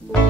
Bye.